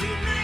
to me.